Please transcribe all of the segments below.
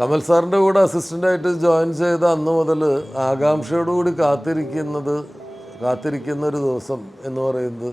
കമൽ സാറിന്റെ കൂടെ അസിസ്റ്റന്റായിട്ട് ജോയിൻ ചെയ്ത അന്ന് മുതൽ ആകാംക്ഷയോടുകൂടി കാത്തിരിക്കുന്നത് കാത്തിരിക്കുന്ന ഒരു ദിവസം എന്ന് പറയുന്നത്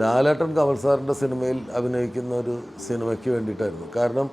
ലാലേട്ടൻ കമൽ സാറിന്റെ സിനിമയിൽ അഭിനയിക്കുന്ന ഒരു സിനിമയ്ക്ക് വേണ്ടിയിട്ടായിരുന്നു. കാരണം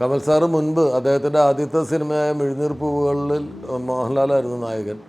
കമൽ സാറ് മുൻപ് അദ്ദേഹത്തിന്റെ ആദ്യത്തെ സിനിമയായ മിഴുന്നീർ പൂവുകളിൽ മോഹൻലാലായിരുന്നു നായകൻ.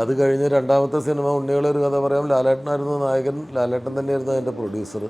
അത് കഴിഞ്ഞ് രണ്ടാമത്തെ സിനിമ ഉണ്ണികളൊരു കഥ പറയാം ലാലേട്ടനായിരുന്നു നായകൻ ലാലേട്ടൻ തന്നെയായിരുന്നു അതിന്റെ പ്രൊഡ്യൂസർ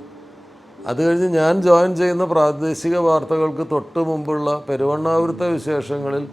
അത് കഴിഞ്ഞ് ഞാൻ ജോയിൻ ചെയ്യുന്ന പ്രാദേശിക വാർത്തകൾക്ക് തൊട്ട് മുമ്പുള്ള പെരുവണ്ണാപുരത്തെ വിശേഷങ്ങളിൽ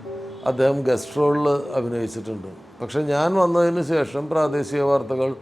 അദ്ദേഹം ഗസ്റ്റ് റോളിൽ അഭിനയിച്ചിട്ടുണ്ട്. പക്ഷെ ഞാൻ വന്നതിന് ശേഷം പ്രാദേശിക വാർത്തകൾ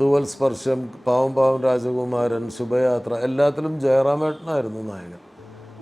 തൂവൽ സ്പർശം പാവം പാവം രാജകുമാരൻ ശുഭയാത്ര എല്ലാത്തിലും ജയറാമേട്ടനായിരുന്നു നായകൻ.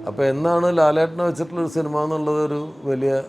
അപ്പോൾ എന്നാണ് ലാലേട്ടനെ വെച്ചിട്ടുള്ളൊരു സിനിമ എന്നുള്ളത് ഒരു വലിയ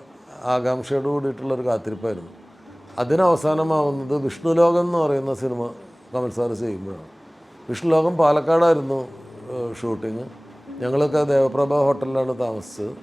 ആകാംക്ഷയോട് കൂടിയിട്ടുള്ളൊരു കാത്തിരിപ്പായിരുന്നു. അതിനവസാനമാവുന്നത് വിഷ്ണുലോകം എന്ന് പറയുന്ന സിനിമ കമൽ സാർ ചെയ്യുമ്പോഴാണ്. വിഷ്ണുലോകം പാലക്കാടായിരുന്നു. ഷൂട്ടിങ്. ഞങ്ങളൊക്കെ ദേവപ്രഭ ഹോട്ടലിലാണ് താമസിച്ചത്.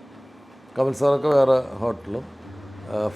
കമൽ സാറൊക്കെ വേറെ ഹോട്ടലും.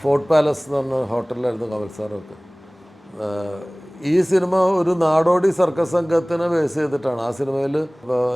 ഫോർട്ട് പാലസ് എന്ന് പറഞ്ഞ ഹോട്ടലിലായിരുന്നു കമൽ സാറൊക്കെ. ഈ സിനിമ ഒരു നാടോടി സർക്കസ് സംഘത്തിനെ ബേസ് ചെയ്തിട്ടാണ്. ആ സിനിമയിൽ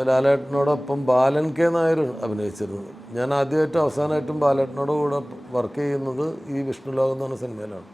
ലാലേട്ടനോടൊപ്പം ബാലൻ കെ നായർ അഭിനയിച്ചിരുന്നത്. ഞാൻ ആദ്യമായിട്ടും അവസാനമായിട്ടും ബാലേട്ടനോട് കൂടെ വർക്ക് ചെയ്യുന്നത് ഈ വിഷ്ണുലോകം എന്ന് പറഞ്ഞ സിനിമയിലാണ്.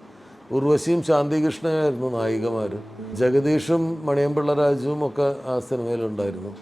ഉർവശിയും ശാന്തികൃഷ്ണയായിരുന്നു നായികമാർ ജഗദീഷും മണിയമ്പിള്ള രാജുവും ഒക്കെ ആ സിനിമയിലുണ്ടായിരുന്നു.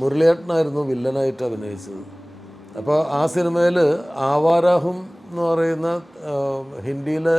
മുരളിയേട്ടനായിരുന്നു വില്ലനായിട്ട് അഭിനയിച്ചത്. അപ്പോൾ ആ സിനിമയിൽ ആവാരാഹും എന്ന് പറയുന്ന ഹിന്ദിയിലെ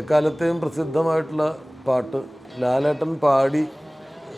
എക്കാലത്തെയും പ്രസിദ്ധമായിട്ടുള്ള പാട്ട് ലാലേട്ടൻ പാടി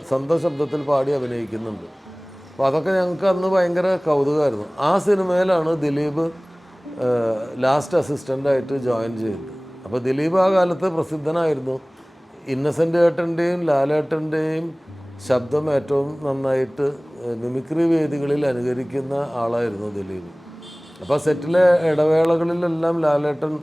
സ്വന്തം ശബ്ദത്തിൽ പാടി അഭിനയിക്കുന്നുണ്ട്. അപ്പോൾ അതൊക്കെ ഞങ്ങൾക്ക് അന്ന് ഭയങ്കര കൗതുകമായിരുന്നു. ആ സിനിമയിലാണ് ദിലീപ് ലാസ്റ്റ് അസിസ്റ്റന്റായിട്ട് ജോയിൻ ചെയ്തത്. അപ്പോൾ ദിലീപ് ആ കാലത്ത് പ്രസിദ്ധനായിരുന്നു. ഇന്നസെന്റ് ഏട്ടന്റെയും ലാലേട്ടന്റെയും ശബ്ദം ഏറ്റവും നന്നായിട്ട് മിമിക്രി വേദികളിൽ അനുകരിക്കുന്ന ആളായിരുന്നു ദിലീപ്. അപ്പോൾ സെറ്റിലെ ഇടവേളകളിലെല്ലാം ലാലേട്ടൻ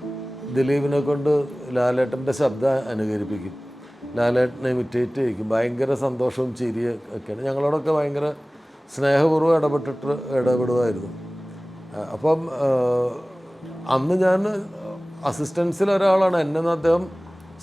ദിലീപിനെ കൊണ്ട് ലാലേട്ടന്റെ ശബ്ദം അനുകരിപ്പിക്കും. ലാലേട്ടനെ ഇമിറ്റേറ്റ് ചെയ്യിക്കും. ഭയങ്കര സന്തോഷവും ചിരിയും ഒക്കെയാണ്. ഞങ്ങളോടൊക്കെ ഭയങ്കര സ്നേഹപൂർവം ഇടപെട്ടിട്ട് ഇടപെടുമായിരുന്നു. അപ്പം അന്ന് ഞാൻ അസിസ്റ്റൻസിൽ ഒരാളാണ്. എന്നെ അദ്ദേഹം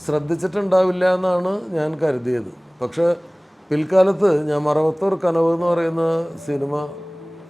ശ്രദ്ധിച്ചിട്ടുണ്ടാവില്ല എന്നാണ് ഞാൻ കരുതിയത്. പക്ഷേ പിൽക്കാലത്ത് ഞാൻ മറവത്തൂർ കനവ് എന്ന് പറയുന്ന സിനിമ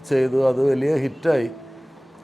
ചെയ്തു. അത് വലിയ ഹിറ്റായി.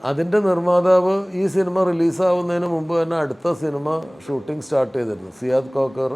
അതിന്റെ നിർമ്മാതാവ് ഈ സിനിമ റിലീസാവുന്നതിന് മുമ്പ് തന്നെ അടുത്ത സിനിമ ഷൂട്ടിംഗ് സ്റ്റാർട്ട് ചെയ്തിരുന്നു. Siyad Koker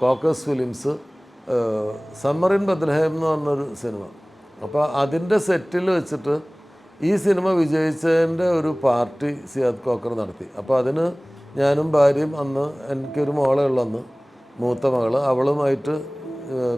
Kokers films summer in Bethlehem എന്ന് പറഞ്ഞൊരു സിനിമ. അപ്പോൾ അതിന്റെ സെറ്റിൽ വെച്ചിട്ട് ഈ സിനിമ വിജയിച്ചതിന്റെ ഒരു പാർട്ടി സിയാദ് കോക്കർ നടത്തി. അപ്പോൾ അതിന് ഞാനും ഭാര്യയും അന്ന് എനിക്കൊരു മോളെ ഉള്ളന്ന് മൂത്ത മകൾ അവളുമായിട്ട്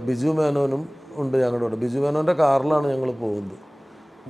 ബിജു മേനോനും ഉണ്ട് ഞങ്ങളുടെ കൂടെ. ബിജു മേനോന്റെ കാറിലാണ് ഞങ്ങൾ പോകുന്നത്.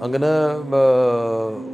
അങ്ങനെ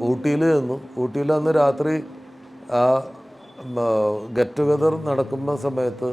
ഊട്ടിയിൽ നിന്നു. ഊട്ടിയിൽ അന്ന് രാത്രി ആ ഗെറ്റ് ടുഗദർ നടക്കുന്ന സമയത്ത്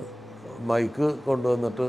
മൈക്ക് കൊണ്ടുവന്നിട്ട്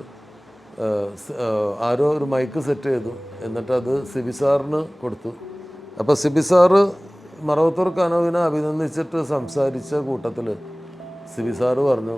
ആരോ ഒരു മൈക്ക് സെറ്റ് ചെയ്തു. എന്നിട്ട് അത് സിബി സാറിന് കൊടുത്തു. അപ്പോൾ സിബി സാറ് മറവത്തൂർ കനവിനെ അഭിനന്ദിച്ചിട്ട് സംസാരിച്ച കൂട്ടത്തിൽ സിബി സാറ് പറഞ്ഞു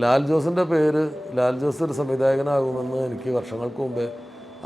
ലാൽ ജോസിന്റെ പേര് ലാൽ ജോസ് ഒരു സംവിധായകനാകുമെന്ന് എനിക്ക് വർഷങ്ങൾക്ക് മുമ്പേ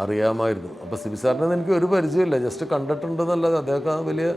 അറിയാമായിരുന്നു. അപ്പോൾ സിബി സാറിനെ എനിക്ക് ഒരു പരിചയമില്ല. ജസ്റ്റ് കണ്ടിട്ടുണ്ടെന്നല്ലാതെ അദ്ദേഹം വലിയ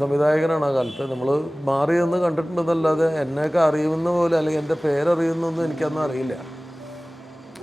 സംവിധായകനാണ് ആ കാലത്ത്. നമ്മൾ മാറിയെന്ന് കണ്ടിട്ടുണ്ടെന്നല്ലാതെ എന്നെയൊക്കെ അറിയുമെന്ന് പോലെ അല്ലെങ്കിൽ എന്റെ പേരറിയുന്നൊന്നും എനിക്കന്ന് അറിയില്ല.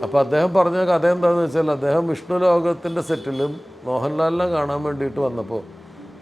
അപ്പോൾ അദ്ദേഹം പറഞ്ഞ കഥ എന്താണെന്ന് വെച്ചാൽ അദ്ദേഹം വിഷ്ണു ലോകത്തിന്റെ സെറ്റിലും മോഹൻലാലിനെ കാണാൻ വേണ്ടിയിട്ട് വന്നപ്പോൾ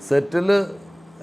സെറ്റിൽ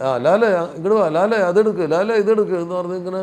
ആ ലാലേ ഇങ്ങോട്ട് അതെടുക്കുക അതെടുക്ക് ലാലേ ഇതെടുക്ക് എന്ന് പറഞ്ഞ് ഇങ്ങനെ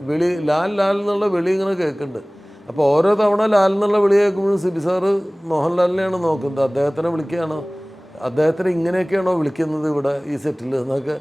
വിളി ലാൽ ലാൽ എന്നുള്ള വിളി ഇങ്ങനെ കേൾക്കുന്നുണ്ട് അപ്പോൾ ഓരോ തവണ ലാൽ എന്നുള്ള വിളി കേൾക്കുമ്പോഴും സിബി സാറ് മോഹൻലാലിനെയാണ് നോക്കുന്നത്. അദ്ദേഹത്തിനെ വിളിക്കുകയാണോ? അദ്ദേഹത്തിന് ഇങ്ങനെയൊക്കെയാണോ വിളിക്കുന്നത് ഇവിടെ ഈ സെറ്റിൽ? എന്നൊക്കെ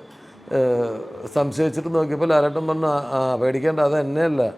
സംശയിച്ചിട്ട് നോക്കിയപ്പോൾ ലാലേട്ടൻ പറഞ്ഞു "ആ, ആ പേടിക്കേണ്ട അത് എന്നെയല്ല.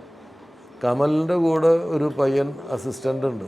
കമലിന്റെ കൂടെ ഒരു പയ്യൻ അസിസ്റ്റന്റ് ഉണ്ട്.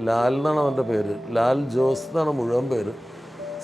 ലാൽ എന്നാണ് അവന്റെ പേര്. ലാൽ ജോസ് എന്നാണ് മുഴുവൻ പേര്.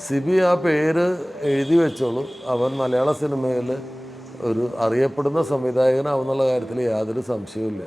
സിബി ആ പേര് എഴുതി വെച്ചോളൂ. അവൻ മലയാള സിനിമയിൽ ഒരു അറിയപ്പെടുന്ന സംവിധായകനാവുന്നുള്ള കാര്യത്തിൽ യാതൊരു സംശയവുമില്ല.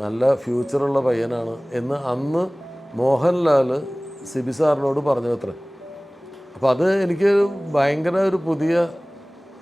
നല്ല ഫ്യൂച്ചറുള്ള പയ്യനാണ് എന്ന് അന്ന് മോഹൻലാൽ സിബി സാറിനോട് പറഞ്ഞു അത്ര അപ്പോൾ അത് എനിക്ക് ഭയങ്കര ഒരു പുതിയ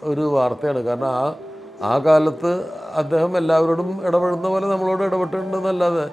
ഒരു വാർത്തയാണ്. കാരണം ആ ആ കാലത്ത് അദ്ദേഹം എല്ലാവരോടും ഇടപെടുന്ന പോലെ നമ്മളോട് ഇടപെട്ടിട്ടുണ്ടെന്നല്ലാതെ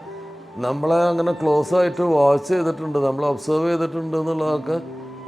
നമ്മളെ അങ്ങനെ ക്ലോസ് ആയിട്ട് വാച്ച് ചെയ്തിട്ടുണ്ട് നമ്മളെ ഒബ്സർവ് ചെയ്തിട്ടുണ്ട് എന്നുള്ളതൊക്കെ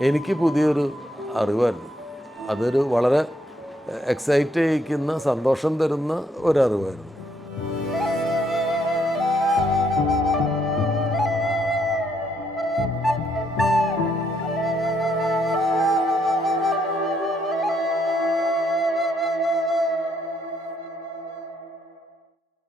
എനിക്ക് പുതിയൊരു അറിവായിരുന്നു. അതൊരു വളരെ എക്സൈറ്റ് ചെയ്യിക്കുന്ന സന്തോഷം തരുന്ന ഒരറിവായിരുന്നു.